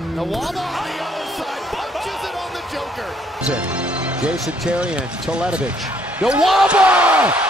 Nawaba on the other side punches it on the Joker. Jason Terry and Toledovich. Nawaba!